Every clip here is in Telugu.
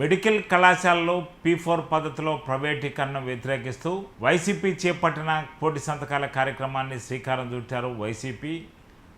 మెడికల్ కళాశాలలో పీ ఫోర్ పద్ధతిలో ప్రైవేటీకరణను వ్యతిరేకిస్తూ వైసీపీ చేపట్టిన కోటి సంతకాల కార్యక్రమాన్ని శ్రీకారం చుట్టారు వైసీపీ.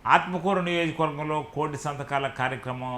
ఆత్మకూరు నియోజకవర్గంలో కోటి సంతకాల కార్యక్రమం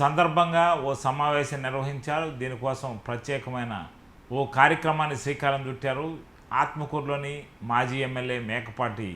సందర్భంగా ఓ సమావేశం నిర్వహించారు. దీనికోసం ప్రత్యేకమైన ఓ కార్యక్రమాన్ని శ్రీకారం చుట్టారు. ఆత్మకూరులోని మాజీ ఎమ్మెల్యే మేకపాటి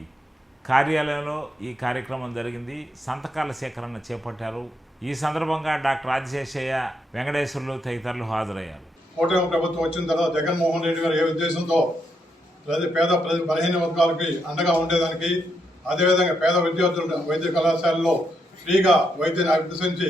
కార్యాలయంలో ఈ కార్యక్రమం జరిగింది. సంతకాల సేకరణ చేపట్టారు. ఈ సందర్భంగా డాక్టర్ ఆదిశేషయ్య వెంకటేశ్వర్లు తదితరులు హాజరయ్యారు. కూటమి ప్రభుత్వం వచ్చిన తర్వాత జగన్మోహన్ రెడ్డి గారు ఏ ఉద్దేశంతో ప్రతి పేద ప్రతి బలహీన వర్గాలకి అండగా ఉండేదానికి అదేవిధంగా పేద విద్యార్థులు వైద్య కళాశాలలో ఫ్రీగా వైద్యాన్ని అభ్యసించి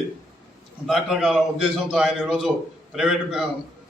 డాక్టర్ గారి ఉద్దేశంతో ఆయన ఈరోజు ప్రైవేట్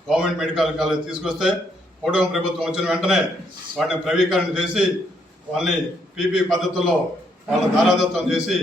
గవర్నమెంట్ మెడికల్ కాలేజ్ తీసుకొస్తే కూటమి ప్రభుత్వం వచ్చిన వెంటనే వాటిని ప్రవీకరణ చేసి వాళ్ళని పీపీ పద్ధతుల్లో వాళ్ళ దారాదత్తం చేసి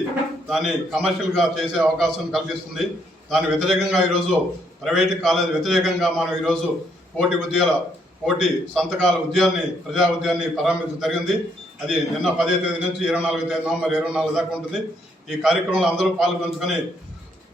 దాన్ని కమర్షియల్గా చేసే అవకాశం కల్పిస్తుంది. దాని వ్యతిరేకంగా ఈరోజు ప్రైవేట్ కాలేజ్ వ్యతిరేకంగా మనం ఈరోజు కోటి ఉద్యోగాల కోటి సంతకాల ఉద్యాన్ని ప్రజా ఉద్యాన్ని ప్రారంభించడం జరిగింది. అది నిన్న పదే తేదీ నుంచి ఇరవై నాలుగో తేదీ నవంబర్ ఇరవై నాలుగు దాకా ఉంటుంది. ఈ కార్యక్రమంలో అందరూ పాల్గొంచుకొని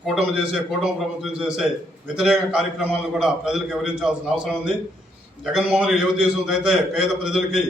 కూటమి చేసే కూటమి ప్రభుత్వం చేసే వ్యతిరేక కార్యక్రమాలను కూడా ప్రజలకు వివరించాల్సిన అవసరం ఉంది. జగన్మోహన్ ఏ ఉద్దేశంతో అయితే పేద ప్రజలకి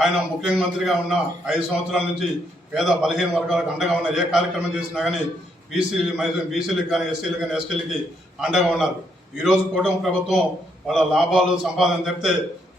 ఆయన ముఖ్యమంత్రిగా ఉన్న ఐదు సంవత్సరాల నుంచి పేద బలహీన వర్గాలకు అండగా ఉన్న ఏ కార్యక్రమం చేసినా కానీ బీసీలు బీసీలకు కానీ ఎస్సీలకు కానీ ఎస్టీలకి అండగా ఉన్నారు. ఈరోజు కూటమి ప్రభుత్వం వాళ్ళ లాభాలు సంపాదన చెప్తే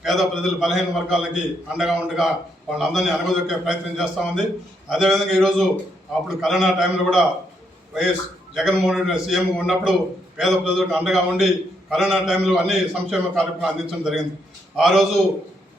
పేద ప్రజలు బలహీన వర్గాలకి అండగా ఉండగా వాళ్ళందరినీ అనగదొక్కే ప్రయత్నం చేస్తూ ఉంది. అదేవిధంగా ఈరోజు అప్పుడు కరోనా టైంలో కూడా వైఎస్ జగన్మోహన్ రెడ్డి సీఎం ఉన్నప్పుడు పేద ప్రజలకు అండగా ఉండి కరోనా టైంలో అన్ని సంక్షేమ కార్యక్రమాలు అందించడం జరిగింది. ఆ రోజు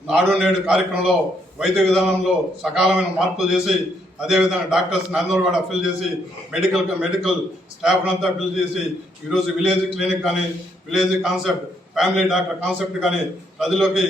నాడు నేడు కార్యక్రమంలో వైద్య విధానంలో సకాలమైన మార్పులు చేసి అదేవిధంగా డాక్టర్స్ అందరూ కూడా ఫిల్ చేసి మెడికల్ మెడికల్ స్టాఫ్ అంతా ఫిల్ చేసి ఈరోజు విలేజ్ క్లినిక్ కానీ village concept family doctor concept కానీ ప్రజలోకి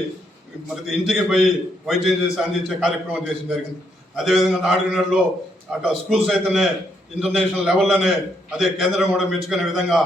మరి ఇంటికి పోయి వైద్యం చేసి అందించే కార్యక్రమం చేసి జరిగింది. అదేవిధంగా నాడు నేడులో అక్కడ స్కూల్స్ అయితేనే ఇంటర్నేషనల్ లెవెల్లోనే అదే కేంద్రం కూడా మెచ్చుకునే విధంగా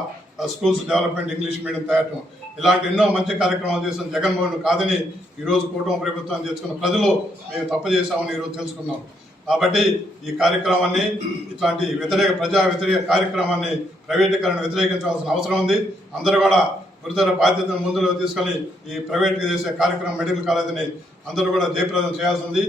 స్కూల్స్ డెవలప్మెంట్ ఇంగ్లీష్ మీడియం తయారు ఇలాంటి ఎన్నో మంచి కార్యక్రమాలు చేసిన జగన్మోహన్ కాదని ఈరోజు కూటమి ప్రభుత్వం చేసుకున్న ప్రజలు మేము తప్పు చేశామని ఈరోజు తెలుసుకున్నాం. కాబట్టి ఈ కార్యక్రమాన్ని ఇట్లాంటి వ్యతిరేక ప్రజా వ్యతిరేక కార్యక్రమాన్ని ప్రైవేటీకరణ వ్యతిరేకించాల్సిన అవసరం ఉంది. అందరూ కూడా గురుతర బాధ్యతను ముందులో తీసుకొని ఈ ప్రైవేట్ చేసే కార్యక్రమం మెడికల్ కాలేజీని అందరూ కూడా జయప్రదం చేయాల్సింది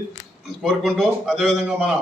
కోరుకుంటూ అదేవిధంగా మన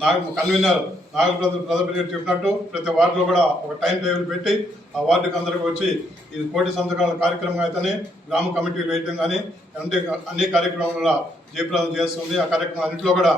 నాగ కన్వీనర్ నాగప్రద ప్రదపతి చెప్పినట్టు ప్రతి వార్డులో కూడా ఒక టైం టేబుల్ పెట్టి ఆ వార్డుకి అందరికి వచ్చి ఇది కోటి సంతకాల కార్యక్రమం అయితేనే గ్రామ కమిటీ వేయటం కానీ అంటే అన్ని కార్యక్రమాలు జయప్రదం చేస్తుంది. ఆ కార్యక్రమం అన్నింటిలో కూడా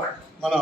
మన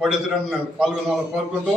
కోటేశ్వరాన్ని పాల్గొనాలని కోరుకుంటూ